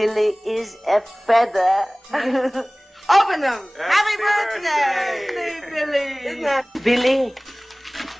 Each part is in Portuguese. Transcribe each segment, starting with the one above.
Billy is a feather. Open them! Happy birthday! Birthday, Billy. Isn't that Billy,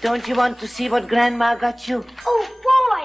don't you want to see what Grandma got you? Oh, boy!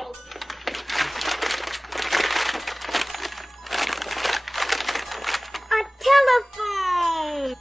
A telephone!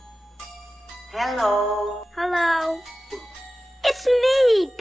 Hello. Hello. It's me,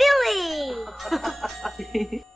Billy!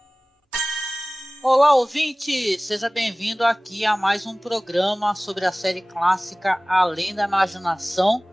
Olá, ouvinte! Seja bem-vindo aqui a mais um programa sobre a série clássica Além da Imaginação.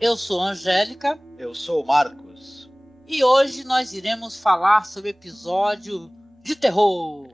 Eu sou a Angélica Eu sou o Marcos. e hoje nós iremos falar sobre o episódio de terror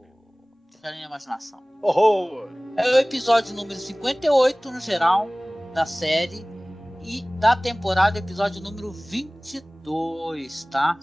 de Além da Imaginação. Horror! É o episódio número 58 no geral da série e da temporada, episódio número 22, tá?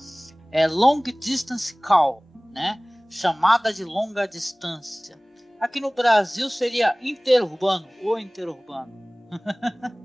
É Long Distance Call, né? Chamada de longa distância. Aqui no Brasil seria interurbano ou interurbano.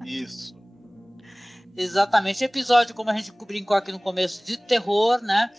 Isso. Exatamente, episódio como a gente brincou aqui no começo de terror, né?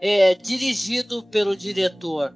É, dirigido pelo diretor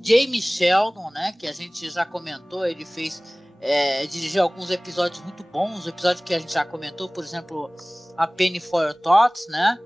Jamie Sheldon, né? Que a gente já comentou, ele fez, é, dirigiu alguns episódios muito bons, episódios que a gente já comentou, por exemplo, A Penny for Your Thoughts, né?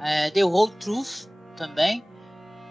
É, The Whole Truth também.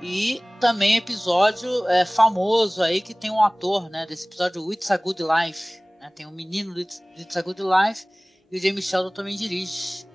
E também episódio é, famoso aí que tem um ator, né? Desse episódio It's a Good Life, né? Tem um menino do It's, do It's a Good Life e o Jamie Sheldon também dirige,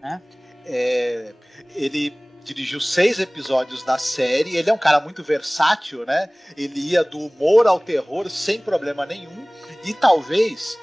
né? É, ele dirigiu seis episódios da série. Ele é um cara muito versátil, né? Ele ia do humor ao terror sem problema nenhum. E talvez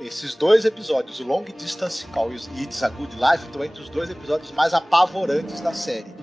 esses dois episódios, o Long Distance Call e It's a Good Life, estão entre os dois episódios mais apavorantes da série.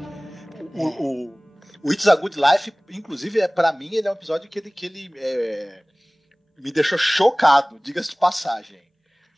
O, o, o It's a Good Life, inclusive, é para mim, ele é um episódio que ele, que ele é, me deixou chocado, diga-se de passagem.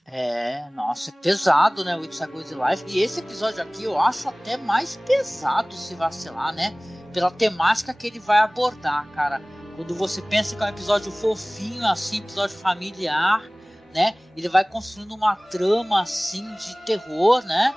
É, nossa, é pesado, né? O It's a Good Life. E esse episódio aqui eu acho até mais pesado se vacilar, né? Pela temática que ele vai abordar, cara. Quando você pensa que é um episódio fofinho, assim, episódio familiar, né? Ele vai construindo uma trama, assim, de terror, né?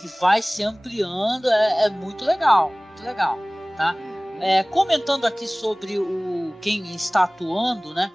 Que vai se ampliando. É, é muito legal, muito legal, tá? É, comentando aqui sobre o quem está atuando, né?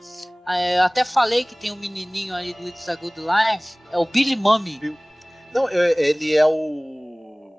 É, até falei que tem um menininho ali do It's a Good Life, é o Billy Mummy. Não, eu- ele é o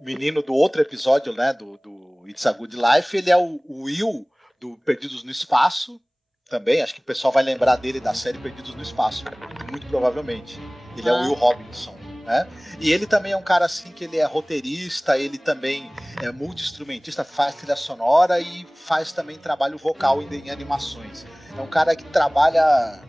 menino do outro episódio, né? Do, do It's a Good Life. Ele é o, Will do Perdidos no Espaço. Também, acho que o pessoal vai lembrar dele da série Perdidos no Espaço, muito provavelmente. Ele é Ah. o Will Robinson, né? E ele também é um cara assim que ele é roteirista, ele também é multi-instrumentista, faz trilha sonora e faz também trabalho vocal em, em animações. É um cara que trabalha.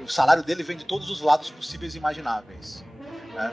O salário dele vem de todos os lados possíveis e imagináveis. Né?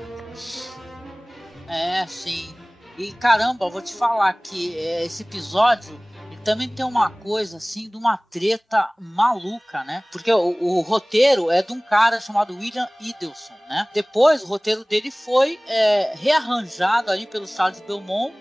É, sim. E caramba, vou te falar que é, esse episódio também tem uma coisa assim de uma treta maluca, né? Porque o, o roteiro é de um cara chamado William Idelson, né? Depois o roteiro dele foi é, rearranjado ali pelo Charles Belmont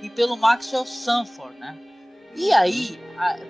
e pelo Maxwell Sanford, né? E aí,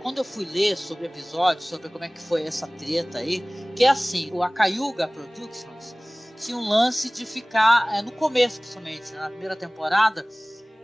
quando eu fui ler sobre o episódio, sobre como é que foi essa treta aí, que é assim, o Akayuga Productions tinha um lance de ficar, é, no começo principalmente, na primeira temporada,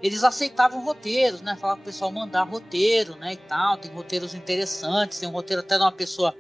eles aceitavam roteiros, né? Falavam pro pessoal mandar roteiro, né, e tal. Tem roteiros interessantes, tem um roteiro até de uma pessoa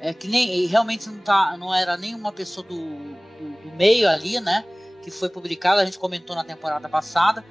é, que nem realmente não, tá, não era nenhuma pessoa do, do, do meio ali, né? Que foi publicado, a gente comentou na temporada passada.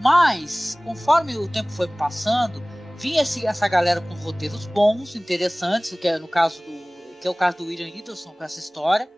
Mas, conforme o tempo foi passando, vinha esse- essa galera com roteiros bons, interessantes, que é no caso do, que é o caso do William Idelson com essa história.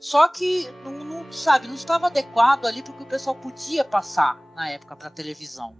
Só que não, não, sabe, não estava adequado ali porque o pessoal podia passar na época para televisão.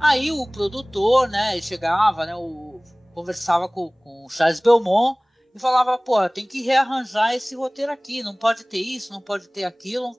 Aí o produtor, né, chegava, né, o, conversava com, com o Charles Belmont e falava, pô, tem que rearranjar esse roteiro aqui, não pode ter isso, não pode ter aquilo,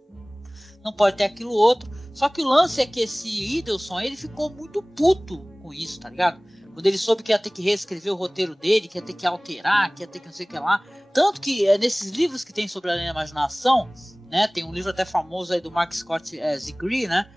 não pode ter aquilo outro. Só que o lance é que esse Idelson, ele ficou muito puto com isso, tá ligado? Quando ele soube que ia ter que reescrever o roteiro dele, que ia ter que alterar, que ia ter que não sei o que lá. Tanto que é, nesses livros que tem sobre a imaginação, né? Tem um livro até famoso aí do Mark Scott é, Zigri, né?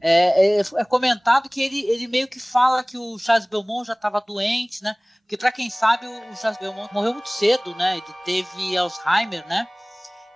É, é, é, comentado que ele, ele meio que fala que o Charles Belmont já estava doente, né? Porque para quem sabe o, Charles Belmont morreu muito cedo, né? Ele teve Alzheimer, né?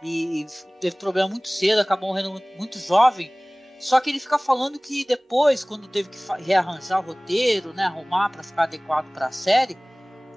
E, e teve problema muito cedo, acabou morrendo muito, muito jovem. Só que ele fica falando que depois, quando teve que rearranjar o roteiro, né, arrumar para ficar adequado para a série,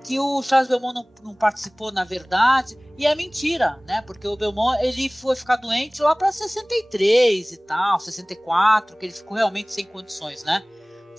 que o Charles Belmont não, não, participou na verdade. E é mentira, né? Porque o Belmont ele foi ficar doente lá para 63 e tal, 64, que ele ficou realmente sem condições, né?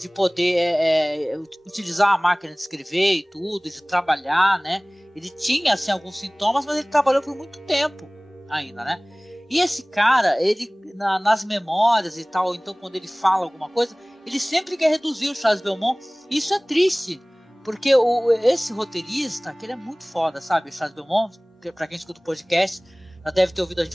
De poder é, é, utilizar a máquina de escrever e tudo, de trabalhar, né? Ele tinha assim alguns sintomas, mas ele trabalhou por muito tempo ainda, né? E esse cara, ele na, nas memórias e tal, então quando ele fala alguma coisa, ele sempre quer reduzir o Charles Belmont. Isso é triste, porque o, esse roteirista, que ele é muito foda, sabe? Charles Belmont, que, pra quem escuta o podcast, já deve ter ouvido a gente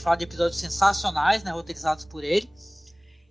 falar de episódios sensacionais, né? Roteirizados por ele.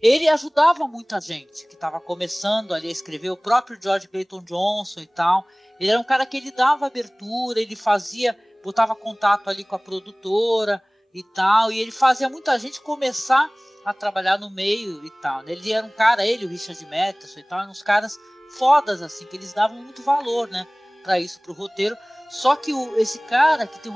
Ele ajudava muita gente que estava começando ali a escrever, o próprio George Clayton Johnson e tal. Ele era um cara que ele dava abertura, ele fazia, botava contato ali com a produtora, e tal. E ele fazia muita gente começar a trabalhar no meio e tal. Né? Ele era um cara, ele, o Richard Matheson e tal, eram uns caras fodas, assim, que eles davam muito valor, né, para isso, pro roteiro. Só que o, esse cara que tem um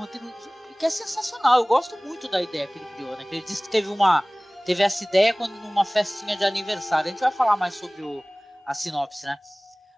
roteiro que é sensacional, eu gosto muito da ideia que ele criou, né? Ele disse que teve uma teve essa ideia quando numa festinha de aniversário. A gente vai falar mais sobre o, a sinopse, né?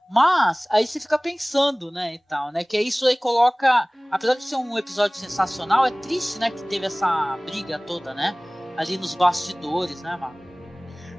Mas aí você fica pensando, né, e tal, né, que isso aí coloca, apesar de ser um episódio sensacional, é triste, né, que teve essa briga toda, né, ali nos bastidores, né, Marco?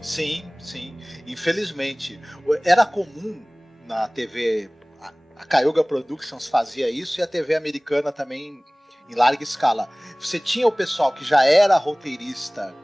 Sim, sim. Infelizmente, era comum na TV a Cayuga Productions fazia isso e a TV americana também em larga escala. Você tinha o pessoal que já era roteirista,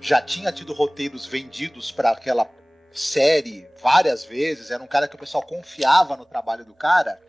já tinha tido roteiros vendidos para aquela série várias vezes, era um cara que o pessoal confiava no trabalho do cara.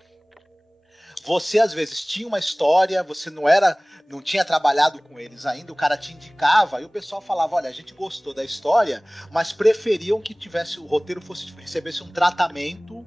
Você às vezes tinha uma história, você não era, não tinha trabalhado com eles ainda, o cara te indicava e o pessoal falava, olha, a gente gostou da história, mas preferiam que tivesse o roteiro fosse recebesse um tratamento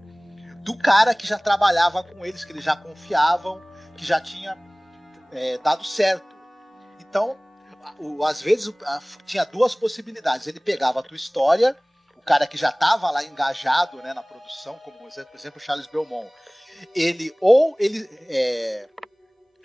do cara que já trabalhava com eles, que eles já confiavam, que já tinha é, dado certo. Então, o, às vezes tinha duas possibilidades. Ele pegava a tua história o cara que já estava lá engajado né, na produção, como por exemplo Charles Belmont, ele ou ele é,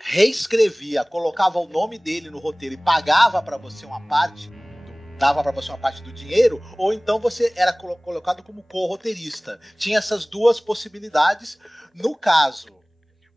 reescrevia, colocava o nome dele no roteiro e pagava para você uma parte, dava para você uma parte do dinheiro, ou então você era colocado como co-roteirista. Tinha essas duas possibilidades. No caso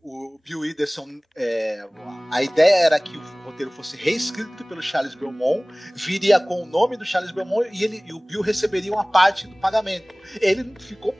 o Bill Iderson, é, a ideia era que o roteiro fosse reescrito pelo Charles Belmont, viria com o nome do Charles Belmont e, ele, e o Bill receberia uma parte do pagamento. Ele ficou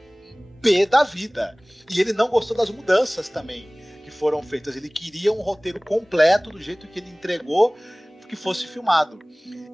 pé da vida. E ele não gostou das mudanças também foram feitas. Ele queria um roteiro completo do jeito que ele entregou que fosse filmado.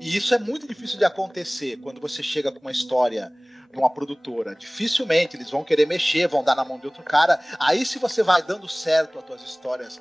E isso é muito difícil de acontecer quando você chega com uma história uma produtora. Dificilmente eles vão querer mexer, vão dar na mão de outro cara. Aí, se você vai dando certo as tuas histórias,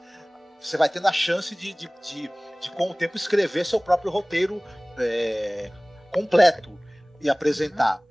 você vai tendo a chance de, de, de, de com o tempo, escrever seu próprio roteiro é, completo e apresentar.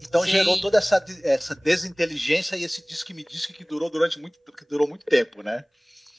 Então Sim. gerou toda essa, essa desinteligência e esse disque me disque que durou durante muito que durou muito tempo, né?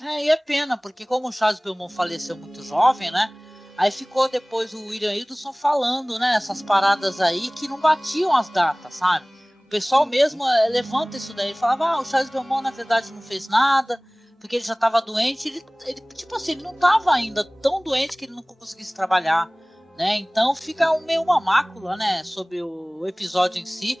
É, e é pena, porque como o Charles Belmont faleceu muito jovem, né? Aí ficou depois o William Hildson falando, né, essas paradas aí que não batiam as datas, sabe? O pessoal uhum. mesmo é, levanta isso daí, ele falava, ah, o Charles Belmont na verdade não fez nada, porque ele já estava doente, ele, ele, tipo assim, ele não estava ainda tão doente que ele não conseguisse trabalhar, né? Então fica um, meio uma mácula, né, sobre o episódio em si,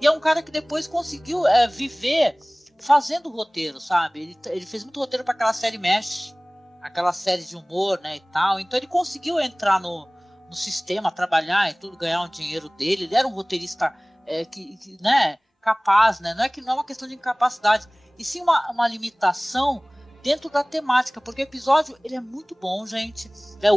e é um cara que depois conseguiu é, viver fazendo roteiro, sabe? Ele, ele fez muito roteiro para aquela série Mesh, aquela série de humor, né, e tal. Então ele conseguiu entrar no, no sistema, trabalhar e tudo, ganhar um dinheiro dele. Ele era um roteirista é, que, que, né, capaz, né? Não é que não é uma questão de incapacidade, e sim uma, uma limitação dentro da temática, porque o episódio ele é muito bom, gente. É o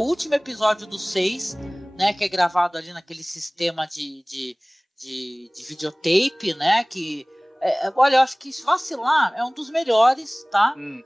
último episódio dos seis, né, que é gravado ali naquele sistema de, de, de, de videotape, né, que é, é, olha, eu acho que vacilar é um dos melhores, tá? Uhum.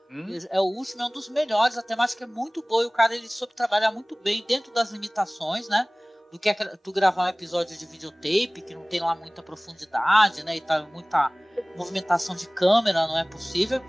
É o último, é um dos melhores. A temática é muito boa e o cara ele soube trabalhar muito bem dentro das limitações, né? do que tu gravar um episódio de videotape, que não tem lá muita profundidade, né? E tá muita movimentação de câmera, não é possível.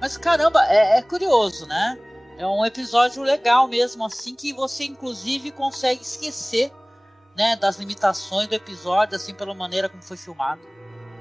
Mas caramba, é, é curioso, né? É um episódio legal mesmo, assim, que você inclusive consegue esquecer né, das limitações do episódio, assim, pela maneira como foi filmado.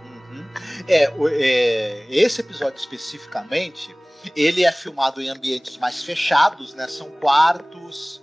Uhum. É, é, esse episódio especificamente, ele é filmado em ambientes mais fechados, né? São quartos,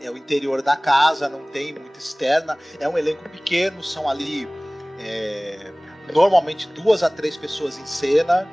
é o interior da casa, não tem muita externa. É um elenco pequeno, são ali é, normalmente duas a três pessoas em cena.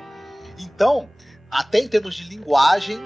Então, até em termos de linguagem,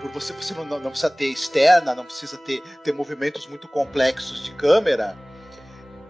por você, você não, não, precisa ter externa, não precisa ter, ter movimentos muito complexos de câmera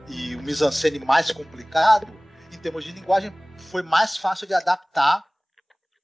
e o mise-en-scène mais complicado, em termos de linguagem, foi mais fácil de adaptar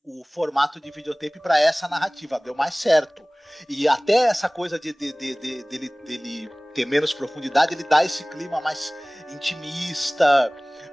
o formato de videotape para essa narrativa, deu mais certo. E até essa coisa de, de, de, de dele, dele ter menos profundidade, ele dá esse clima mais intimista,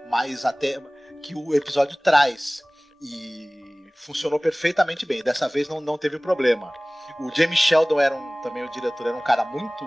mais até que o episódio traz. E funcionou perfeitamente bem. Dessa vez não, não teve problema. O James Sheldon era um, também o diretor, era um cara muito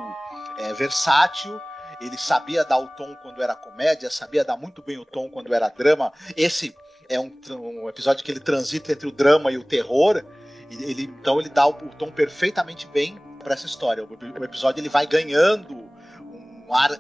é, versátil. Ele sabia dar o tom quando era comédia, sabia dar muito bem o tom quando era drama. Esse é um, um episódio que ele transita entre o drama e o terror. Ele, então ele dá o, o tom perfeitamente bem para essa história. O, o, episódio ele vai ganhando um ar,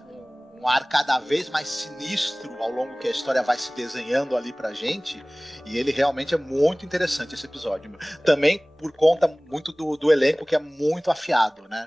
um ar cada vez mais sinistro ao longo que a história vai se desenhando ali pra gente. E ele realmente é muito interessante esse episódio. Também por conta muito do, do elenco que é muito afiado, né?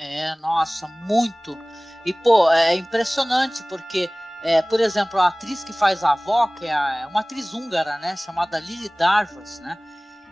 É, nossa, muito. E pô, é impressionante porque é, por exemplo, a atriz que faz a avó, que é, é uma atriz húngara, né, chamada Lily Darvas, né?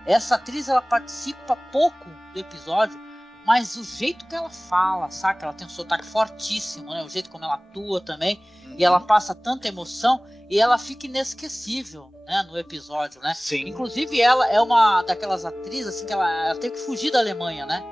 Essa atriz ela participa pouco do episódio, mas o jeito que ela fala, saca? Ela tem um sotaque fortíssimo, né? O jeito como ela atua também, uhum. e ela passa tanta emoção e ela fica inesquecível, né, no episódio, né? Sim. Inclusive ela é uma daquelas atrizes assim que ela, ela teve que fugir da Alemanha, né?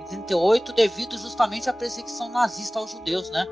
Em 38 devido justamente à perseguição nazista aos judeus, né?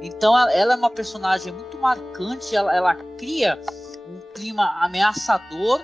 Então ela é uma personagem muito marcante, ela, ela cria um clima ameaçador,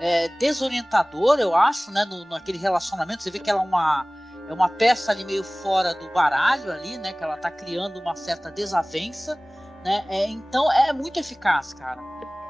é, desorientador, eu acho, né, no, naquele relacionamento. Você vê que ela é uma, é uma peça ali meio fora do baralho ali, né, que ela está criando uma certa desavença, né. É, então é muito eficaz, cara.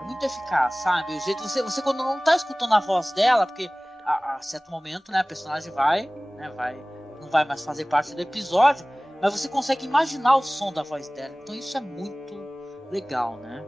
É muito eficaz, sabe? O jeito você, você quando não está escutando a voz dela, porque a, a certo momento, né, a personagem vai, né, vai, não vai mais fazer parte do episódio mas você consegue imaginar o som da voz dela. Então isso é muito legal, né?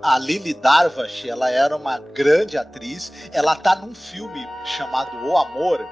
A Lily Darvash, ela era uma grande atriz. Ela tá num filme chamado O Amor,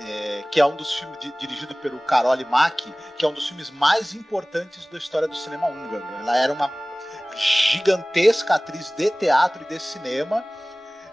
é, que é um dos filmes de, dirigido pelo Karoli Maki, que é um dos filmes mais importantes da história do cinema húngaro. Ela era uma gigantesca atriz de teatro e de cinema,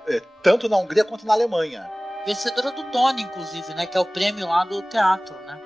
é, tanto na Hungria quanto na Alemanha. Vencedora do Tony, inclusive, né? Que é o prêmio lá do teatro, né?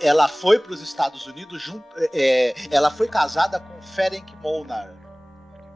ela foi para os Estados Unidos junto, é, ela foi casada com Ferenc Molnar,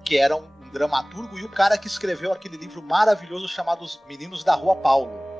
que era um, um, dramaturgo e o cara que escreveu aquele livro maravilhoso chamado Os Meninos da Rua Paulo.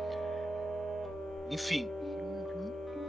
Enfim,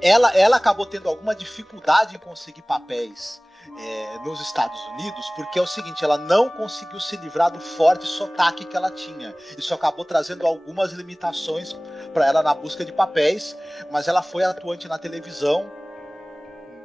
ela, ela acabou tendo alguma dificuldade em conseguir papéis é, nos Estados Unidos, porque é o seguinte, ela não conseguiu se livrar do forte sotaque que ela tinha. Isso acabou trazendo algumas limitações para ela na busca de papéis, mas ela foi atuante na televisão,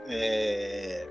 é,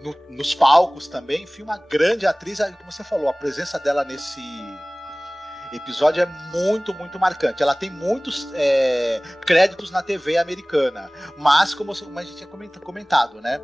no, nos palcos também, enfim, uma grande atriz, como você falou, a presença dela nesse episódio é muito, muito marcante. Ela tem muitos é, créditos na TV americana, mas como, como a gente tinha comentado, né,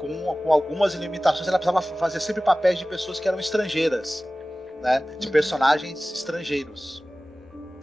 com, com, algumas limitações, ela precisava fazer sempre papéis de pessoas que eram estrangeiras, né, de uhum. personagens estrangeiros.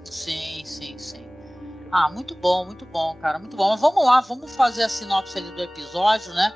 Sim, sim, sim. Ah, muito bom, muito bom, cara, muito bom. Mas vamos lá, vamos fazer a sinopse ali do episódio, né?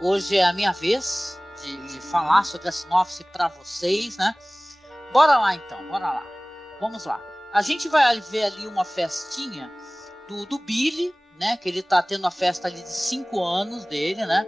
Hoje é a minha vez de, de falar sobre a sinopse para vocês, né? Bora lá então, bora lá. Vamos lá. A gente vai ver ali uma festinha do, do Billy, né? Que ele tá tendo a festa ali de 5 anos dele, né?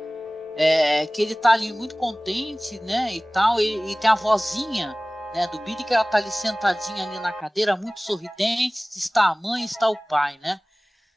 É, que ele tá ali muito contente, né? E tal. E, e, tem a vozinha, né? Do Billy que ela tá ali sentadinha ali na cadeira, muito sorridente. Está a mãe, está o pai, né?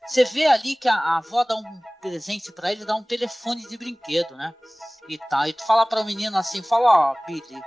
Você vê ali que a, a avó dá um presente para ele, dá um telefone de brinquedo, né? E tal. E tu fala para o menino assim, fala, ó, Billy,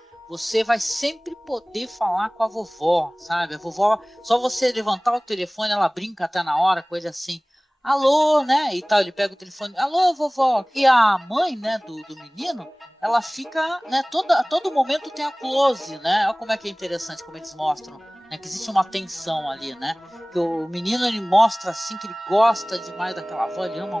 você vai sempre poder falar com a vovó, sabe? A vovó, só você levantar o telefone, ela brinca até na hora, coisa assim. alô, né? E tal, ele pega o telefone, alô, vovó. E a mãe, né, do, do menino, ela fica, né, toda, a todo momento tem a close, né? Olha como é que é interessante como eles mostram, né, que existe uma tensão ali, né? Que o menino ele mostra assim que ele gosta demais daquela avó, ele ama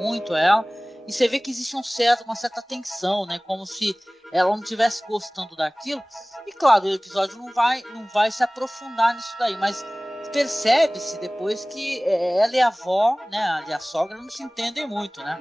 muito ela, e você vê que existe um certo, uma certa tensão, né? Como se ela não estivesse gostando daquilo. E claro, o episódio não vai, não vai se aprofundar nisso daí, mas percebe-se depois que é, ela e a avó, né, e a sogra não se entendem muito, né?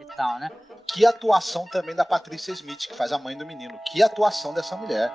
E tal, né? Que atuação também da Patrícia Smith, que faz a mãe do menino. Que atuação dessa mulher.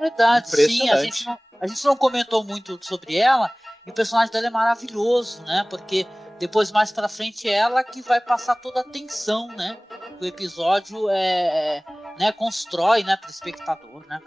Verdade, sim. A gente, não, a gente não comentou muito sobre ela. E o personagem dela é maravilhoso, né? Porque depois, mais pra frente, é ela que vai passar toda a tensão, né? O episódio é, é né, constrói, né, pro espectador, né?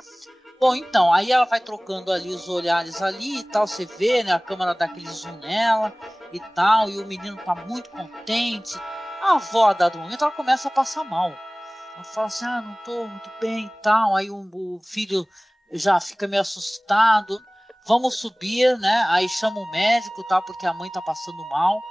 Bom, então, aí ela vai trocando ali os olhares ali e tal, você vê, né, a câmera dá aquele zoom nela e tal, e o menino tá muito contente. A avó, a dado momento, ela começa a passar mal. Ela fala assim, ah, não tô muito bem e tal. Aí o, o filho já fica meio assustado. Vamos subir, né? Aí chama o médico tal, porque a mãe tá passando mal.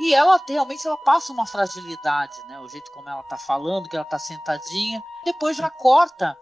E ela realmente ela passa uma fragilidade, né? O jeito como ela tá falando, que ela tá sentadinha. Depois já corta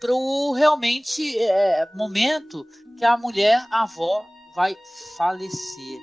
pro realmente é, momento que a mulher, a avó, vai falecer.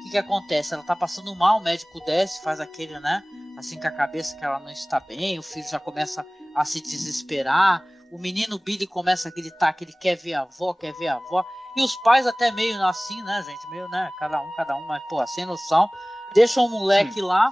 O que, que acontece? Ela tá passando mal, o médico desce, faz aquele, né? Assim com a cabeça que ela não está bem, o filho já começa a se desesperar, o menino Billy começa a gritar que ele quer ver a avó, quer ver a avó. E os pais até meio assim, né, gente? Meio, né? Cada um, cada um, mas, pô, sem noção. Deixam o moleque Sim. lá,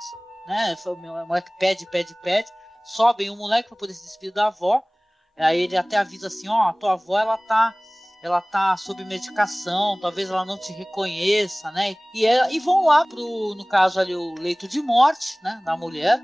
né? O moleque pede, pede, pede. Sobem o moleque para poder se despedir da avó. Aí ele até avisa assim, ó, a tua avó ela tá ela tá sob medicação, talvez ela não te reconheça, né? E, é, e vão lá pro, no caso ali, o leito de morte, né, da mulher.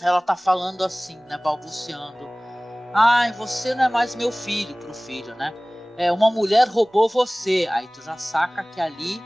Ela tá falando assim, né, balbuciando. Ai, você não é mais meu filho, pro filho, né? É, uma mulher roubou você. Aí tu já saca que ali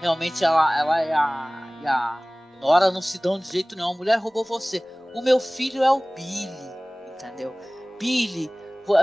realmente ela, ela é a, é a Nora não se dão de jeito nenhum. A mulher roubou você. O meu filho é o Billy, entendeu? Billy,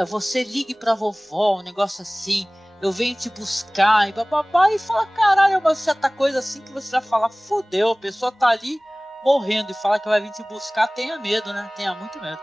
você ligue pra vovó, um negócio assim. Eu venho te buscar e papapá e fala, caralho, é uma certa coisa assim que você já fala, fudeu, a pessoa tá ali morrendo e fala que vai vir te buscar, tenha medo, né? Tenha muito medo.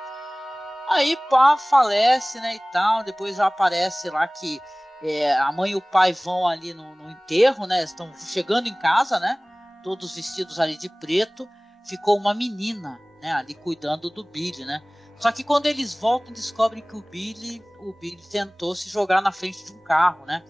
Aí pá, falece, né, e tal. Depois já aparece lá que é, a mãe e o pai vão ali no, no enterro, né? Estão chegando em casa, né? Todos vestidos ali de preto. Ficou uma menina, né? Ali cuidando do Billy, né? Só que quando eles voltam, descobrem que o Billy, o Billy tentou se jogar na frente de um carro, né?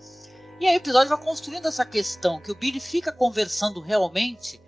E aí o episódio vai construindo essa questão que o Billy fica conversando realmente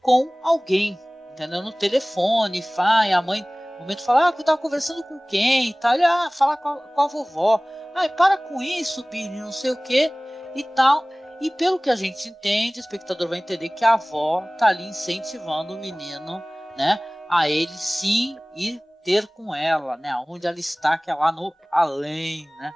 com alguém, entendeu? No telefone, faz, a mãe, no momento fala, ah, eu tava conversando com quem e tal, ah, fala com a, com a vovó, ai, para com isso, Billy, não sei o que e tal. E pelo que a gente entende, o espectador vai entender que a avó tá ali incentivando o menino, né, a ele sim ir ter com ela, né? Onde ela está, que é lá no além, né?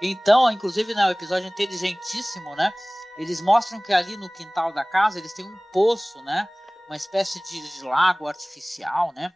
Então, inclusive, né, o episódio é inteligentíssimo, né? Eles mostram que ali no quintal da casa eles têm um poço, né? Uma espécie de lago artificial, né?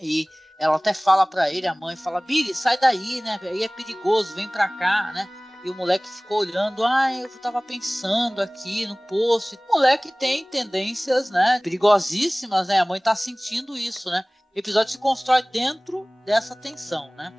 E ela até fala para ele, a mãe fala: "Billy, sai daí, né? Aí é perigoso, vem para cá, né?" E o moleque ficou olhando, ah, eu tava pensando aqui no poço. O moleque tem tendências, né, perigosíssimas, né? A mãe tá sentindo isso, né? O episódio se constrói dentro dessa tensão, né?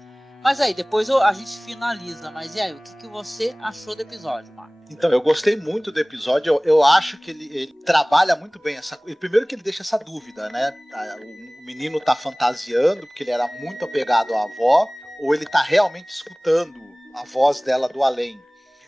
Mas aí, depois a gente finaliza. Mas e aí, o que, que você achou do episódio, Marco? Então, eu gostei muito do episódio. Eu, eu acho que ele, ele, trabalha muito bem essa Primeiro que ele deixa essa dúvida, né? O menino tá fantasiando, porque ele era muito apegado à avó, ou ele tá realmente escutando a voz dela do além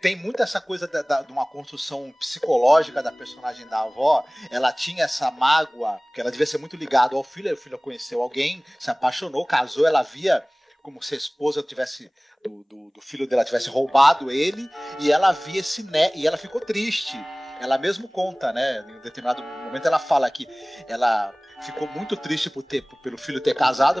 tem muito essa coisa da, da, de uma construção psicológica da personagem da avó. Ela tinha essa mágoa, que ela devia ser muito ligada ao filho. O filho conheceu alguém, se apaixonou, casou. Ela via como se a esposa tivesse do, do, do filho dela tivesse roubado ele e ela via esse né e ela ficou triste. Ela mesmo conta, né? Em determinado momento ela fala que ela ficou muito triste por ter, pelo filho ter casado,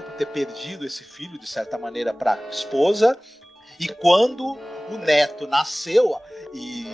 por ter perdido esse filho de certa maneira para esposa e quando o neto nasceu e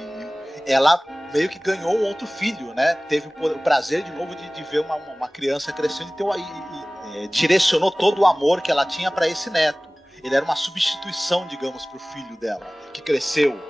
ela meio que ganhou outro filho, né? Teve o prazer de novo de, de ver uma, uma, criança crescendo então, e, e, e direcionou todo o amor que ela tinha para esse neto. Ele era uma substituição, digamos, para o filho dela, que cresceu,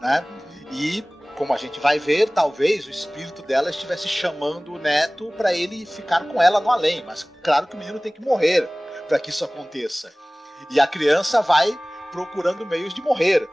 né? E como a gente vai ver, talvez o espírito dela estivesse chamando o neto para ele ficar com ela no além. Mas claro que o menino tem que morrer para que isso aconteça. E a criança vai procurando meios de morrer.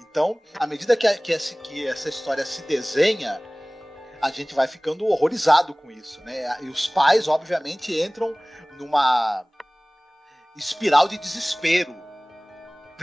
Então, à medida que, que, essa, que essa história se desenha, a gente vai ficando horrorizado com isso, né? E os pais, obviamente, entram numa espiral de desespero.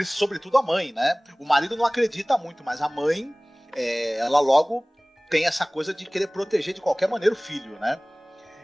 Sobretudo a mãe, né? O marido não acredita muito, mas a mãe, é, ela logo tem essa coisa de querer proteger de qualquer maneira o filho, né?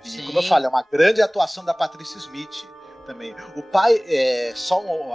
E Sim. como eu falei, é uma grande atuação da Patrícia Smith também. O pai, é, só um,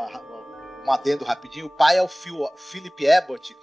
um adendo rapidinho, o pai é o Phil, Philip Abbott,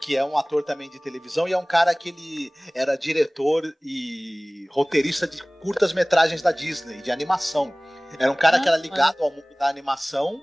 que é um ator também de televisão e é um cara que ele era diretor e roteirista de curtas metragens da Disney, de animação. Era um cara ah, que era ligado ao mundo da animação,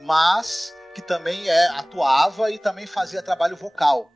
mas que também é, atuava e também fazia trabalho vocal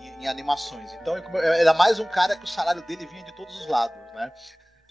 em, em animações. Então era mais um cara que o salário dele vinha de todos os lados, né?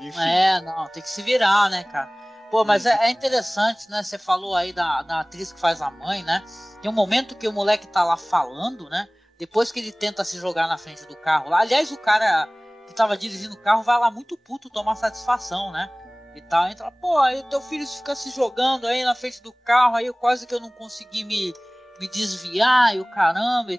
Enfim. É, não, tem que se virar, né, cara? Pô, mas é, é, interessante, né? Você falou aí da, da atriz que faz a mãe, né? Tem um momento que o moleque tá lá falando, né? Depois que ele tenta se jogar na frente do carro lá. Aliás, o cara que tava dirigindo o carro vai lá muito puto tomar satisfação, né? E tal. Entra, pô, aí o teu filho fica se jogando aí na frente do carro, aí quase que eu não consegui me, me desviar e o caramba e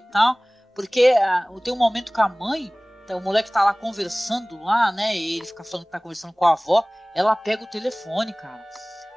tal. Porque uh, tem um momento que a mãe, tá, o moleque tá lá conversando lá, né? E ele fica falando que tá conversando com a avó ela pega o telefone, cara.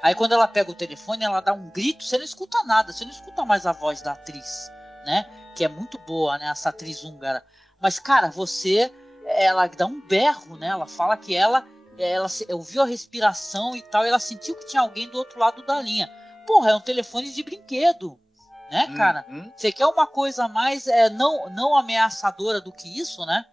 Aí quando ela pega o telefone, ela dá um grito, você não escuta nada, você não escuta mais a voz da atriz, né? Que é muito boa, né? Essa atriz húngara. Mas, cara, você. Ela dá um berro, né? Ela fala que ela. Ela ouviu a respiração e tal, e ela sentiu que tinha alguém do outro lado da linha. Porra, é um telefone de brinquedo, né, cara? Hum. Você quer uma coisa mais é, não, não ameaçadora do que isso, né?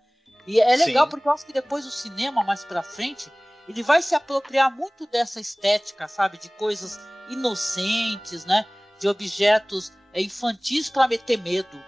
E é legal Sim. porque eu acho que depois o cinema, mais pra frente, ele vai se apropriar muito dessa estética, sabe, de coisas inocentes, né, de objetos é, infantis para meter medo.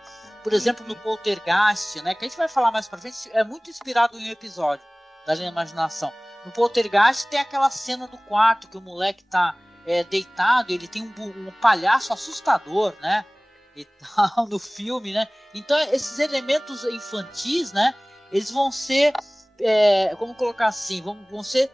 Por exemplo, no Poltergeist, né, que a gente vai falar mais para frente, é muito inspirado em um episódio da imaginação. No Poltergeist tem aquela cena do quarto que o moleque tá é, deitado, ele tem um, um palhaço assustador, né? E tal, no filme, né? Então esses elementos infantis, né? Eles vão ser é, como colocar assim, vão, vão ser,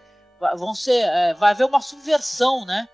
vão ser, é, vai haver uma subversão, né?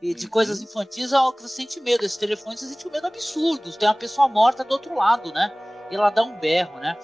E de uhum. coisas infantis ao que você sente medo. Esse telefone você sente um medo absurdo. Tem uma pessoa morta do outro lado, né? E ela dá um berro, né?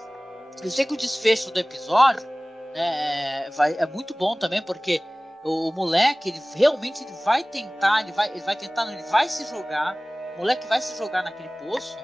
Eu sei que o desfecho do episódio né, é, vai, é muito bom também, porque o, o, moleque, ele realmente ele vai tentar, ele vai, ele vai tentar, ele vai se jogar. O moleque vai se jogar naquele poço,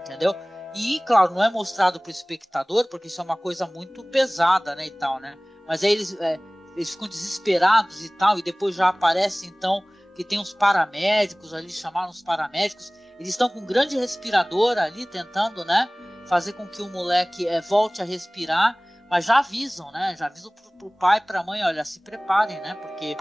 entendeu? E, claro, não é mostrado para o espectador, porque isso é uma coisa muito pesada, né, e tal, né? Mas aí eles, é, eles ficam desesperados e tal, e depois já aparece, então, que tem uns paramédicos ali, chamaram os paramédicos, eles estão com um grande respirador ali, tentando, né, fazer com que o moleque é, volte a respirar, mas já avisam, né, já avisam pro, pro pai pra mãe, olha, se preparem, né, porque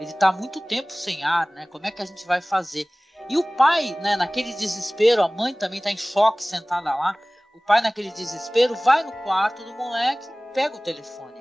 ele está muito tempo sem ar, né, como é que a gente vai fazer? E o pai, né, naquele desespero, a mãe também está em choque sentada lá. O pai, naquele desespero, vai no quarto do moleque, pega o telefone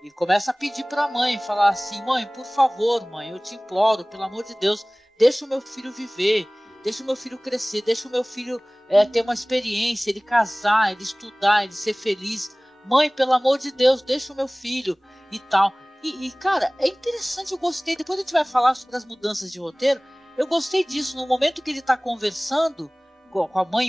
e começa a pedir para a mãe, falar assim: "Mãe, por favor, mãe, eu te imploro, pelo amor de Deus, deixa o meu filho viver, deixa o meu filho crescer, deixa o meu filho é, ter uma experiência, ele casar, ele estudar, ele ser feliz. Mãe, pelo amor de Deus, deixa o meu filho e tal." E, e cara, é interessante, eu gostei. Depois a gente vai falar sobre as mudanças de roteiro eu gostei disso. No momento que ele tá conversando com a mãe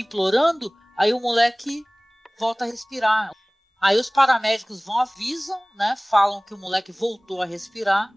implorando, aí o moleque volta a respirar. Aí os paramédicos vão avisam, né? Falam que o moleque voltou a respirar,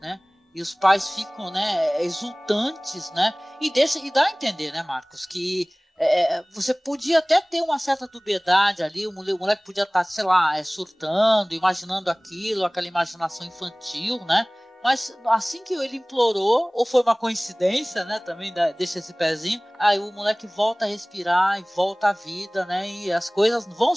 né? E os pais ficam, né, exultantes, né? E deixa e dá a entender, né, Marcos, que é, é você podia até ter uma certa dubiedade ali, o moleque, podia estar, tá, sei lá, surtando, imaginando aquilo, aquela imaginação infantil, né? Mas assim que ele implorou, ou foi uma coincidência, né? Também deixa esse pezinho. Aí o moleque volta a respirar e volta à vida, né? E as coisas vão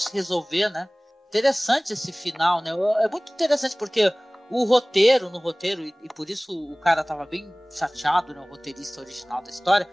se resolver, né? Interessante esse final, né? É muito interessante porque o roteiro, no roteiro, e, e por isso o cara tava bem chateado, né? O roteirista original da história.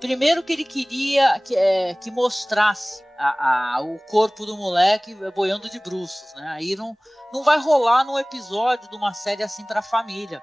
Primeiro que ele queria que, é, que mostrasse a, a, o corpo do moleque boiando de bruços, né? Aí não, não vai rolar num episódio de uma série assim pra família,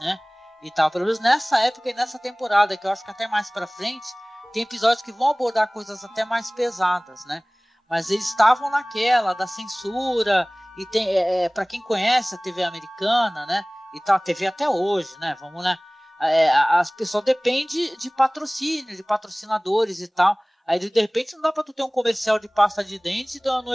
né? E tal, pelo menos nessa época e nessa temporada, que eu acho que até mais pra frente, tem episódios que vão abordar coisas até mais pesadas, né? Mas eles estavam naquela da censura e tem, é, é para quem conhece a TV americana, né? E tal, a TV até hoje, né? Vamos né? É, as pessoas dependem de patrocínio, de patrocinadores e tal. Aí de repente não dá pra tu ter um comercial de pasta de dente no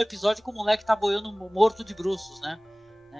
episódio que o moleque tá boiando morto de bruços, né?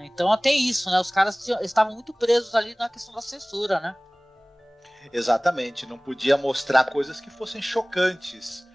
Então tem isso, né? Os caras estavam muito presos ali na questão da censura, né? Exatamente, não podia mostrar coisas que fossem chocantes.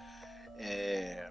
É...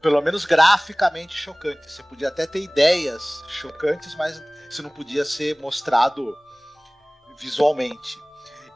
Pelo menos graficamente chocantes. Você podia até ter ideias chocantes, mas isso não podia ser mostrado visualmente.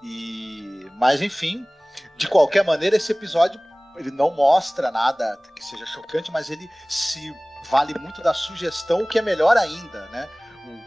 E mas enfim, de qualquer maneira esse episódio ele não mostra nada que seja chocante, mas ele se vale muito da sugestão, o que é melhor ainda, né?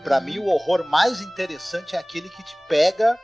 Para mim o horror mais interessante é aquele que te pega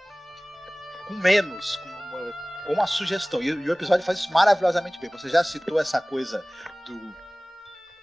com menos, com uma, com uma sugestão. E, e, o episódio faz isso maravilhosamente bem. Você já citou essa coisa do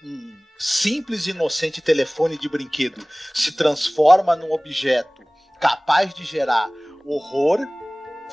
um simples e inocente telefone de brinquedo se transforma num objeto capaz de gerar horror,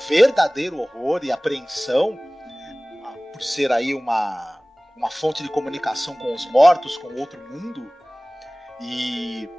verdadeiro horror e apreensão, por ser aí uma, uma fonte de comunicação com os mortos, com outro mundo. E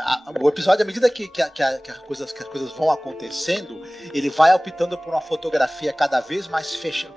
a, o episódio, à medida que, que, a, que, a, que, coisas, que as coisas vão acontecendo, ele vai optando por uma fotografia cada vez mais fechada.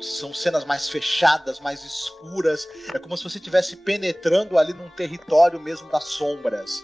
São cenas mais fechadas, mais escuras. É como se você estivesse penetrando ali num território mesmo das sombras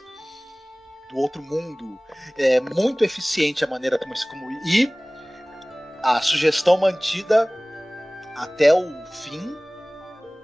do outro mundo. É muito eficiente a maneira como isso. Como, e a sugestão mantida até o fim,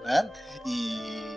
né? E,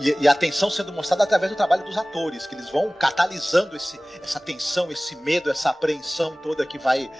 e, e, a tensão sendo mostrada através do trabalho dos atores, que eles vão catalisando esse, essa tensão, esse medo, essa apreensão toda que vai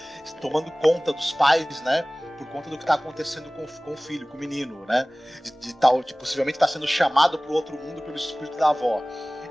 tomando conta dos pais, né? Por conta do que está acontecendo com, com o filho, com o menino, né? De, de tal, de possivelmente estar tá sendo chamado para o outro mundo pelo espírito da avó.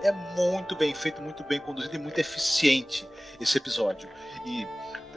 É muito bem feito, muito bem conduzido e muito eficiente esse episódio. E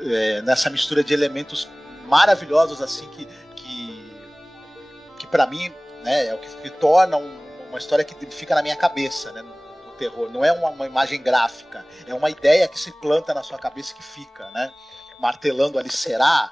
é, nessa mistura de elementos maravilhosos assim que que, que para mim né, é o que, que torna um, uma história que fica na minha cabeça, né, no, terror. Não é uma, uma, imagem gráfica, é uma ideia que se planta na sua cabeça e que fica, né, martelando ali será.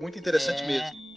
Muito interessante é... mesmo.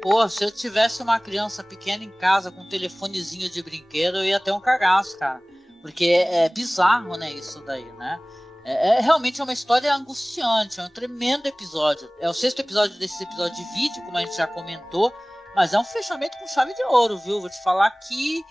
Pô, se eu tivesse uma criança pequena em casa com um telefonezinho de brinquedo, eu ia ter um cagaço, cara. Porque é, bizarro, né, isso daí, né? É, é, realmente é uma história angustiante, é um tremendo episódio. É o sexto episódio desse episódio de vídeo, como a gente já comentou, mas é um fechamento com chave de ouro, viu? Vou te falar que.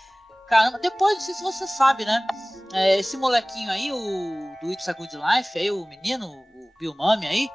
Caramba, depois, não sei se você sabe, né? É, esse molequinho aí, o do It's a Good Life, aí, o menino, o Bill Mummy aí,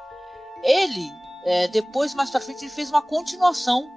ele, é, depois, mais pra frente, ele fez uma continuação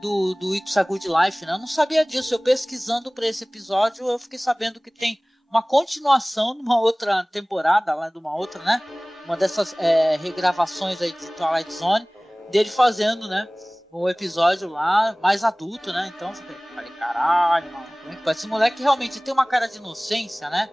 do, do It's a Good Life, né? Eu não sabia disso. Eu pesquisando para esse episódio, eu fiquei sabendo que tem uma continuação de uma outra temporada, lá de uma outra, né? Uma dessas é, regravações aí de Twilight Zone, dele fazendo, né? Um episódio lá mais adulto, né? Então eu falei, caralho, mano, é Esse moleque realmente tem uma cara de inocência, né?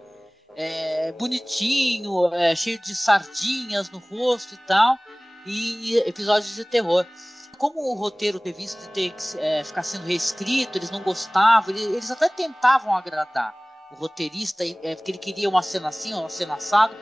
É, bonitinho, é, cheio de sardinhas no rosto e tal, e, episódios de terror como o roteiro teve de ter que é, ficar sendo reescrito, eles não gostavam, eles, até tentavam agradar o roteirista, é, porque ele queria uma cena assim, uma cena assada,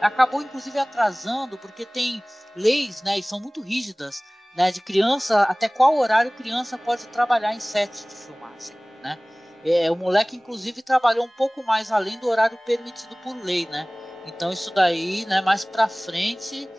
acabou inclusive atrasando, porque tem leis, né, e são muito rígidas, né, de criança, até qual horário criança pode trabalhar em set de filmagem, né. É, o moleque inclusive trabalhou um pouco mais além do horário permitido por lei, né. Então isso daí, né, mais pra frente,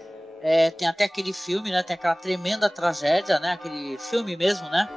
é, tem até aquele filme, né, tem aquela tremenda tragédia, né, aquele filme mesmo, né,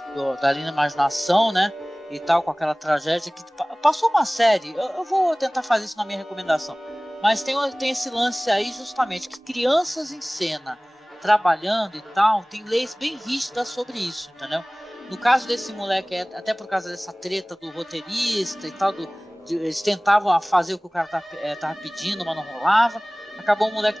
do, da linha imaginação, né, e tal, com aquela tragédia que passou uma série. Eu, eu, vou tentar fazer isso na minha recomendação. Mas tem, tem esse lance aí justamente que crianças em cena trabalhando e tal, tem leis bem rígidas sobre isso, entendeu? No caso desse moleque, é, até por causa dessa treta do roteirista e tal, do, de, eles tentavam fazer o que o cara tava, é, tava pedindo, mas não rolava. Acabou o moleque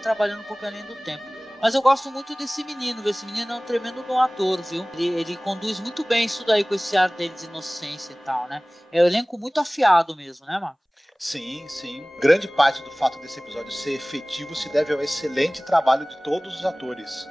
trabalhando um pouco além do tempo. Mas eu gosto muito desse menino, esse menino é um tremendo bom ator, viu? Ele, ele, conduz muito bem isso daí com esse ar dele de inocência e tal, né? É um elenco muito afiado mesmo, né, Marcos? Sim, sim. Grande parte do fato desse episódio ser efetivo se deve ao excelente trabalho de todos os atores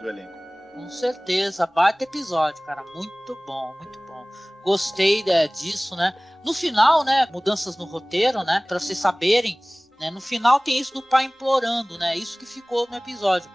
do elenco. Com certeza, baita episódio, cara. Muito bom, muito bom. Gostei é, disso, né? No final, né? Mudanças no roteiro, né? Pra vocês saberem, né? No final tem isso do pai implorando, né? Isso que ficou no episódio.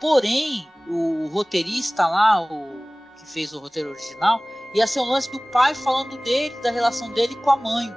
Porém, o roteirista lá, o que fez o roteiro original, Ia ser um lance do pai falando dele, da relação dele com a mãe,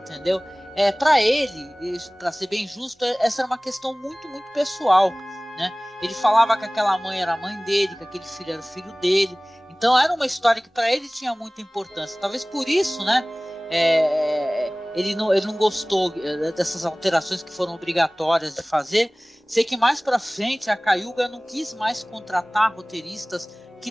entendeu? É, para ele, para ser bem justo, é, essa era uma questão muito, muito pessoal, né? Ele falava que aquela mãe era a mãe dele, que aquele filho era o filho dele. Então era uma história que para ele tinha muita importância. Talvez por isso, né? É, ele, não, ele não gostou é, dessas alterações que foram obrigatórias de fazer. Sei que mais para frente a Cayuga não quis mais contratar roteiristas que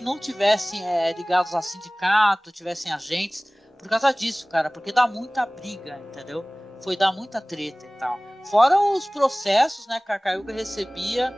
não tivessem é, ligados a sindicato, tivessem agentes, por causa disso, cara, porque dá muita briga, entendeu? Foi dar muita treta e tal. Fora os processos, né, que a Cayuga recebia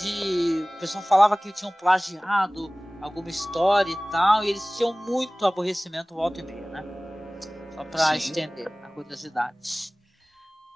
de. O pessoal falava que tinham plagiado alguma história e tal, e eles tinham muito aborrecimento volta e meia, né? Só pra Sim. estender a curiosidade.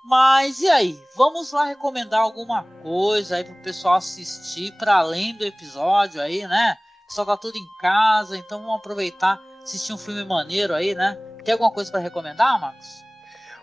Mas e aí? Vamos lá recomendar alguma coisa aí pro pessoal assistir para além do episódio aí, né? Só tá tudo em casa, então vamos aproveitar, assistir um filme maneiro aí, né? Tem alguma coisa para recomendar, Marcos?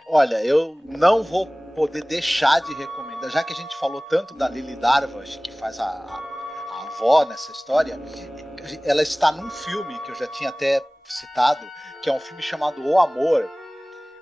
Olha, eu não vou poder deixar de recomendar, já que a gente falou tanto da Lily Darvash, que faz a, a, avó nessa história, ela está num filme que eu já tinha até citado, que é um filme chamado O Amor,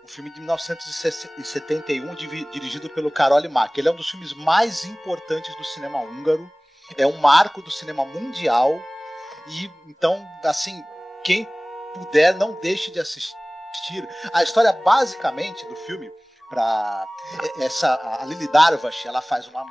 filme de 1971 dirigido pelo Karol Mak. Ele é um dos filmes mais importantes do cinema húngaro, é um marco do cinema mundial e então assim quem puder não deixe de assistir. A história basicamente do filme para essa a Lili Darvash, ela faz uma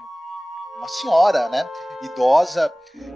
uma senhora, né, idosa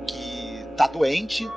que está doente,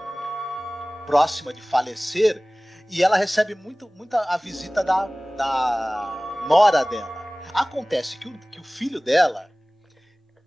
próxima de falecer, e ela recebe muito, muita a visita da, da nora dela. Acontece que o, que o filho dela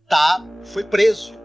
tá, foi preso,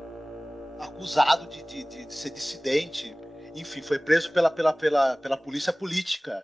acusado de, de, de, de ser dissidente, enfim, foi preso pela, pela, pela, pela polícia política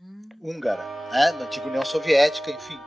hum. húngara, né, na antiga União Soviética, enfim.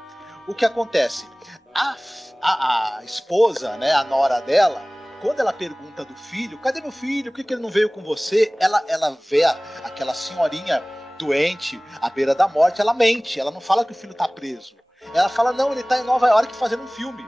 O que acontece? A, a, a esposa, né, a nora dela, quando ela pergunta do filho, cadê meu filho? Por que, que ele não veio com você? Ela, ela vê a, aquela senhorinha doente, à beira da morte, ela mente, ela não fala que o filho está preso. Ela fala, não, ele está em Nova York fazendo um filme.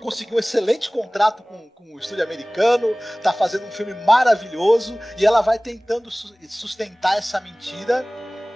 Conseguiu um excelente contrato com, com o estúdio americano, está fazendo um filme maravilhoso, e ela vai tentando sustentar essa mentira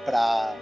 para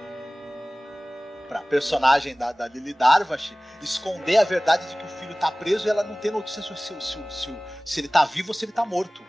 pra personagem da, da Lily Darvash esconder a verdade de que o filho tá preso e ela não tem notícia se, se, se, se, ele tá vivo ou se ele tá morto.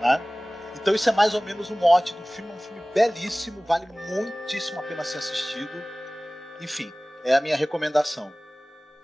Né? Então isso é mais ou menos o mote do filme, um filme belíssimo, vale muitíssimo a pena ser assistido. Enfim, é a minha recomendação.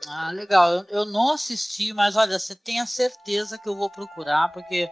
Ah, legal. Eu, eu não assisti, mas olha, você tem a certeza que eu vou procurar, porque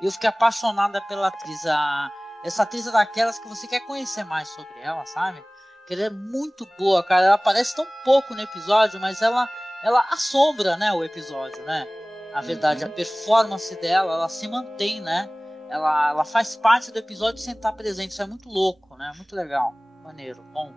eu fiquei apaixonada pela atriz. A, essa atriz é daquelas que você quer conhecer mais sobre ela, sabe? Que ela é muito boa, cara. Ela aparece tão pouco no episódio, mas ela, ela assombra, né, o episódio, né? A verdade, uhum. a performance dela, ela se mantém, né? Ela, ela faz parte do episódio sem estar presente. Isso é muito louco, né? Muito legal. Maneiro. Bom.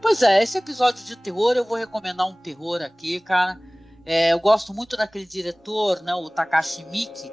Pois é, esse episódio de terror eu vou recomendar um terror aqui, cara. É, eu gosto muito daquele diretor, né, o Takashi Miki,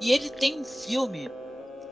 e ele tem um filme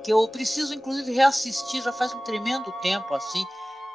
que eu preciso inclusive reassistir já faz um tremendo tempo assim,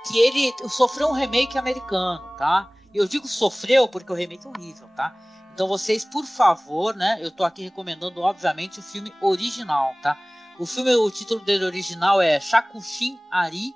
que ele sofreu um remake americano, tá? Eu digo sofreu porque o remake é horrível, tá? Então vocês, por favor, né? Eu tô aqui recomendando, obviamente, o filme original, tá? O filme, o título dele original é Shakushin Ari,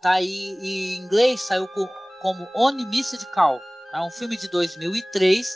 tá? E, e em inglês saiu com, como Missed Call. É um filme de 2003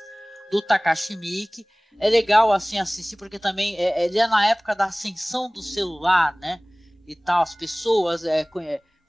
do Takashi Miike. É legal assim assistir porque também é, ele é na época da ascensão do celular, né? E tal, as pessoas é,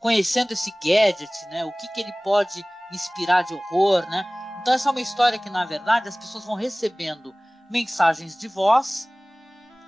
conhecendo esse gadget, né? O que, que ele pode inspirar de horror, né? Então essa é uma história que na verdade as pessoas vão recebendo mensagens de voz,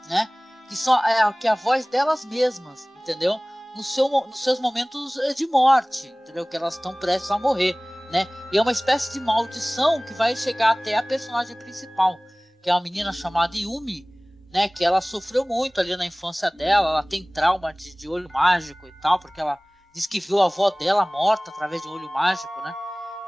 né? Que são é, que é a voz delas mesmas, entendeu? No seu, nos seus momentos eh, de morte, entendeu? Que elas estão prestes a morrer, né? E é uma espécie de maldição que vai chegar até a personagem principal, que é uma menina chamada Yumi, né? Que ela sofreu muito ali na infância dela, ela tem trauma de, de olho mágico e tal, porque ela diz que viu a avó dela morta através de um olho mágico, né?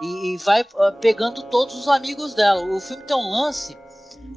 E, e vai uh, pegando todos os amigos dela. O filme tem um lance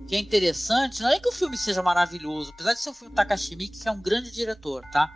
que é interessante. Não é que o filme seja maravilhoso, apesar de ser um filme Takashi Miike, que é um grande diretor, tá?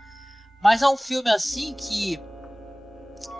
Mas é um filme assim que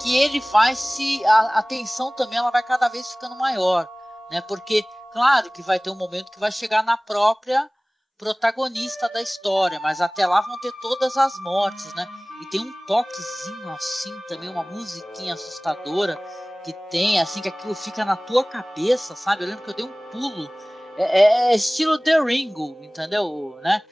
que ele faz se a, a tensão também ela vai cada vez ficando maior, né? Porque claro que vai ter um momento que vai chegar na própria protagonista da história, mas até lá vão ter todas as mortes, né? E tem um toquezinho assim também, uma musiquinha assustadora que tem, assim, que aquilo fica na tua cabeça, sabe? Eu lembro que eu dei um pulo. É, é, é estilo The Ringo, entendeu? Né?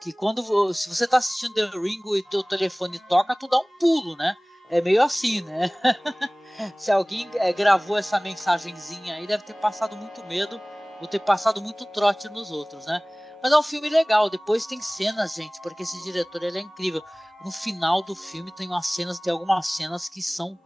Que quando se você tá assistindo The Ringo e teu telefone toca, tu dá um pulo, né? É meio assim, né? se alguém é, gravou essa mensagenzinha aí, deve ter passado muito medo ou ter passado muito trote nos outros, né? Mas é um filme legal. Depois tem cenas, gente, porque esse diretor ele é incrível. No final do filme tem umas cenas, tem algumas cenas que são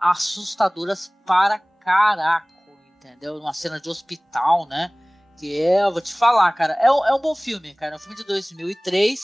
assustadoras para caraco, entendeu? Uma cena de hospital, né? Que é, eu vou te falar, cara, é é um bom filme, cara. É um filme de 2003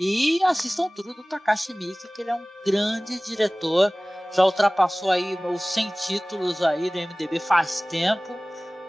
e assistam tudo do Takashi Miike, que ele é um grande diretor. Já ultrapassou aí os 100 títulos aí do MDB faz tempo,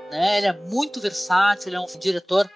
né? Ele é muito versátil, ele é um diretor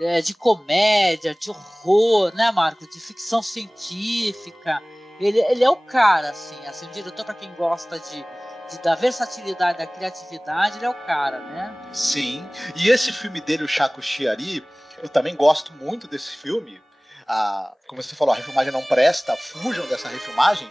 é, de comédia, de horror, né, Marcos? De ficção científica. Ele, ele é o cara, assim, assim, um diretor para quem gosta de, de, da versatilidade, da criatividade, ele é o cara, né? Sim. E esse filme dele, o Chaco Chiari, eu também gosto muito desse filme. Ah, como você falou, a refilmagem não presta, fujam dessa refilmagem.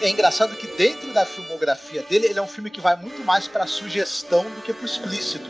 É engraçado que dentro da filmografia dele, ele é um filme que vai muito mais para sugestão do que para explícito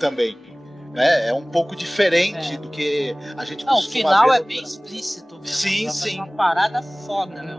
também. Né? É um pouco diferente é. do que a gente Não, o final é bem explícito mesmo. Sim, sim. Uma parada foda, né?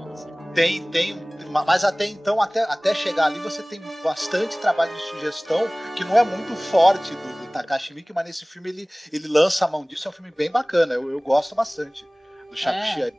Tem, tem. Mas até então, até, até chegar ali, você tem bastante trabalho de sugestão que não é muito forte do, do Takashi Miike, mas nesse filme ele, ele lança a mão disso. É um filme bem bacana. Eu, eu gosto bastante do Shakushi é.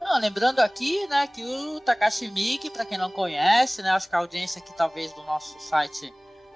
Não, lembrando aqui, né, que o Takashi Miike, para quem não conhece, né, acho que a audiência aqui talvez do nosso site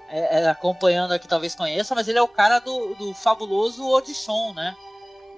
é, é, acompanhando aqui talvez conheça, mas ele é o cara do, do fabuloso Audition, né?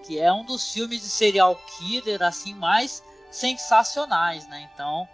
Que é um dos filmes de serial killer assim mais sensacionais, né? Então,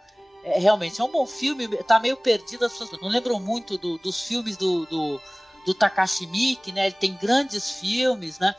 é, realmente é um bom filme. Tá meio perdido as pessoas não lembram muito do, dos filmes do, do, do Takashi Miike, né? Ele tem grandes filmes, né?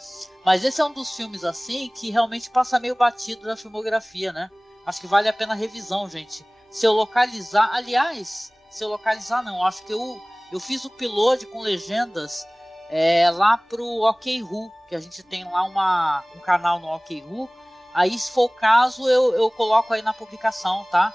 Mas esse é um dos filmes assim que realmente passa meio batido na filmografia, né? Acho que vale a pena a revisão, gente. Se eu localizar, aliás, se eu localizar não, acho que eu eu fiz o piloto com legendas é, lá pro OKRU, que a gente tem lá uma, um canal no OKRU. Aí, se for o caso, eu, eu coloco aí na publicação, tá?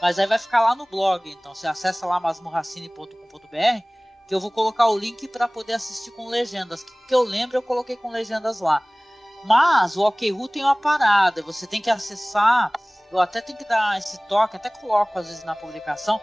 Mas aí vai ficar lá no blog. Então, você acessa lá masmorracine.com.br que eu vou colocar o link para poder assistir com legendas. Que, que eu lembro, eu coloquei com legendas lá. Mas o OKRU tem uma parada. Você tem que acessar. Eu até tenho que dar esse toque, até coloco às vezes na publicação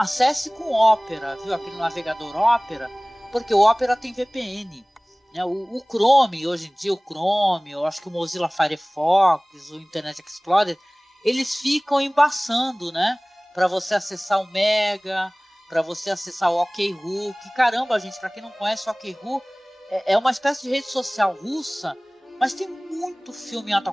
acesse com Opera, viu? Aquele navegador Opera, porque o Opera tem VPN. Né? O, o, Chrome, hoje em dia, o Chrome, eu acho que o Mozilla Firefox, o Internet Explorer, eles ficam embaçando, né? Para você acessar o Mega, para você acessar o OKRU. Que caramba, gente, para quem não conhece o OKRU, é, é uma espécie de rede social russa, mas tem muito filme em alta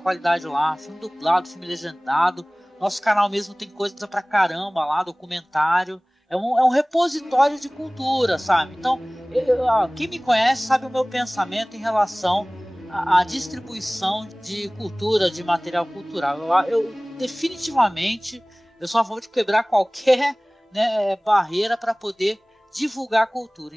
qualidade lá, filme dublado, filme legendado. Nosso canal mesmo tem coisa pra caramba lá, documentário. É um, é um repositório de cultura, sabe? Então, eu, quem me conhece sabe o meu pensamento em relação à, distribuição de cultura, de material cultural. Eu, eu, definitivamente eu sou a favor de quebrar qualquer né, barreira para poder divulgar a cultura.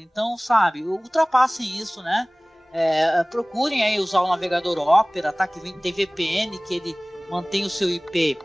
Então, sabe, ultrapassem isso, né? É, procurem aí usar o navegador Opera, tá? Que vem tem VPN, que ele mantém o seu IP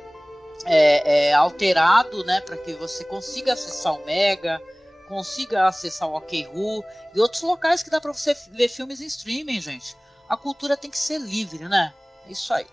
é, é, alterado, né, para que você consiga acessar o Mega, consiga acessar o OKRU e outros locais que dá para você ver filmes em streaming, gente. A cultura tem que ser livre, né? É isso aí.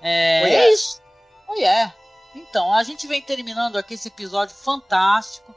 É, oh, yeah. é isso. Oh, yeah. Então, a gente vem terminando aqui esse episódio fantástico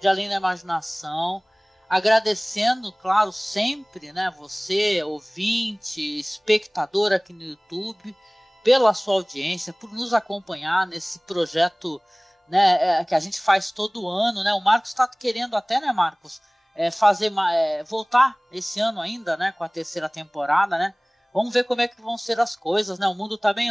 de Além da Imaginação. Agradecendo, claro, sempre, né, você, ouvinte, espectador aqui no YouTube pela sua audiência, por nos acompanhar nesse projeto né, é, que a gente faz todo ano. Né? O Marcos está querendo até, né, Marcos, é, fazer é, voltar esse ano ainda, né, com a terceira temporada, né? Vamos ver como é que vão ser as coisas, né? O mundo tá bem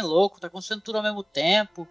louco, tá acontecendo tudo ao mesmo tempo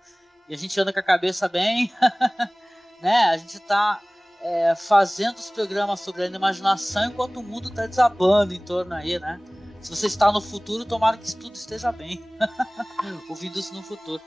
e a gente anda com a cabeça bem, né? A gente tá é, fazendo os programas sobre a imaginação enquanto o mundo tá desabando em torno aí, né? Se você está no futuro, tomara que tudo esteja bem. Ouvindo isso no futuro.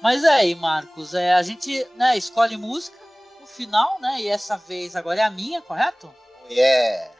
Mas é aí, Marcos, é, a gente né, escolhe música no final, né? E essa vez agora é a minha, correto? É. Yeah.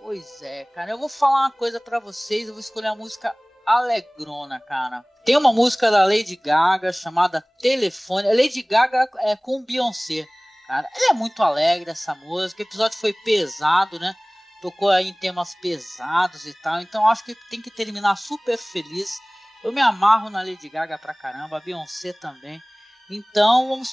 Pois é, cara. Eu vou falar uma coisa para vocês. Eu vou escolher a música alegrona, cara. Tem uma música da Lady Gaga chamada Telefone. A Lady Gaga é com Beyoncé, cara. Ela é muito alegre essa música. O episódio foi pesado, né? Tocou aí em temas pesados e tal. Então acho que tem que terminar super feliz. Eu me amarro na Lady Gaga pra caramba, a Beyoncé também. Então vamos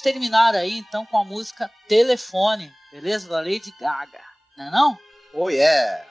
terminar aí então com a música Telefone, beleza? Da Lady Gaga, não é não? Oh yeah!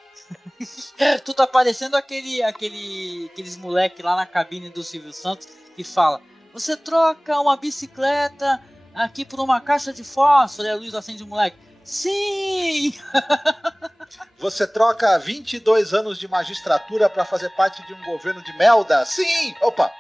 tu tá parecendo aquele, aquele, aqueles moleque lá na cabine do Silvio Santos que fala: Você troca uma bicicleta aqui por uma caixa de fósforo? E a luz acende o moleque. Sim! Você troca 22 anos de magistratura para fazer parte de um governo de melda? Sim! Opa!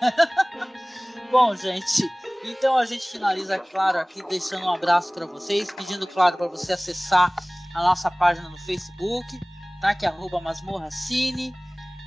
Bom, gente, então a gente finaliza, claro, aqui deixando um abraço para vocês, pedindo, claro, para você acessar a nossa página no Facebook, tá? Que é arroba masmorracine.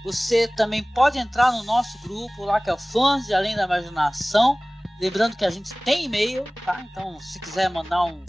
Você também pode entrar no nosso grupo lá, que é o Fãs de Além da Imaginação. Lembrando que a gente tem e-mail, tá? Então, se quiser mandar um,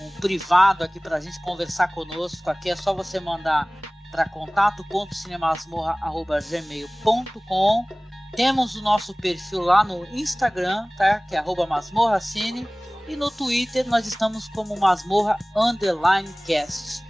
um privado aqui para a gente conversar conosco, aqui é só você mandar para contato.cinemasmorra.gmail.com Temos o nosso perfil lá no Instagram, tá? Que é arroba masmorracine. E no Twitter nós estamos como Masmorra Underline Cast.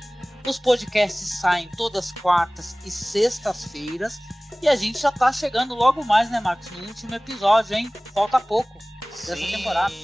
Os podcasts saem todas quartas e sextas-feiras. E a gente já tá chegando logo mais, né, Marcos? No último episódio, hein? Falta pouco dessa Sim. temporada.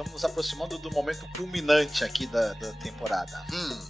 Estamos nos aproximando do momento culminante aqui da, da temporada. Hum.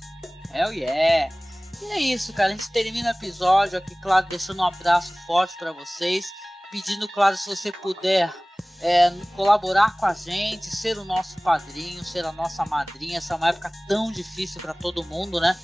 Hell yeah! E é isso, cara. A gente termina o episódio aqui, claro, deixando um abraço forte para vocês. Pedindo, claro, se você puder é, colaborar com a gente, ser o nosso padrinho, ser a nossa madrinha. Essa é uma época tão difícil para todo mundo, né?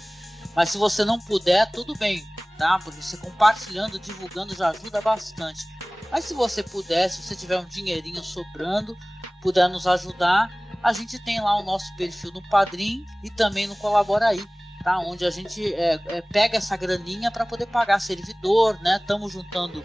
Mas se você não puder, tudo bem, tá? Porque você compartilhando, divulgando já ajuda bastante. Mas se você puder, se você tiver um dinheirinho sobrando, puder nos ajudar, a gente tem lá o nosso perfil no Padrim e também no Colabora aí, tá? Onde a gente é, é, pega essa graninha para poder pagar servidor, né? Estamos juntando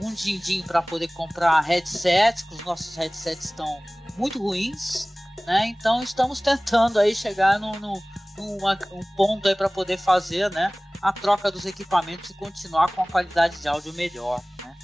um din-din para poder comprar headset, que os nossos headsets estão muito ruins, né? Então estamos tentando aí chegar numa, um ponto aí para poder fazer, né? A troca dos equipamentos e continuar com a qualidade de áudio melhor, né?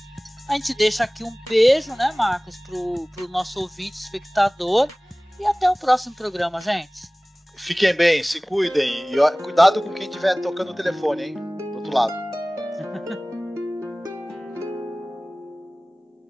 A gente deixa aqui um beijo, né, Marcos, pro, pro nosso ouvinte, espectador. E até o próximo programa, gente. Fiquem bem, se cuidem. E ó, cuidado com quem estiver tocando o telefone, hein? Do outro lado.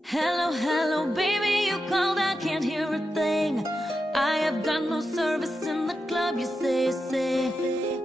Hello, hello, baby, you called, I can't hear a thing. I have got no service in the club, you say, say.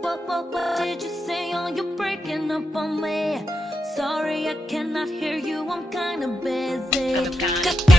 What, what, what did you say? Oh, you're breaking up on me. Sorry, I cannot hear you, I'm kinda busy.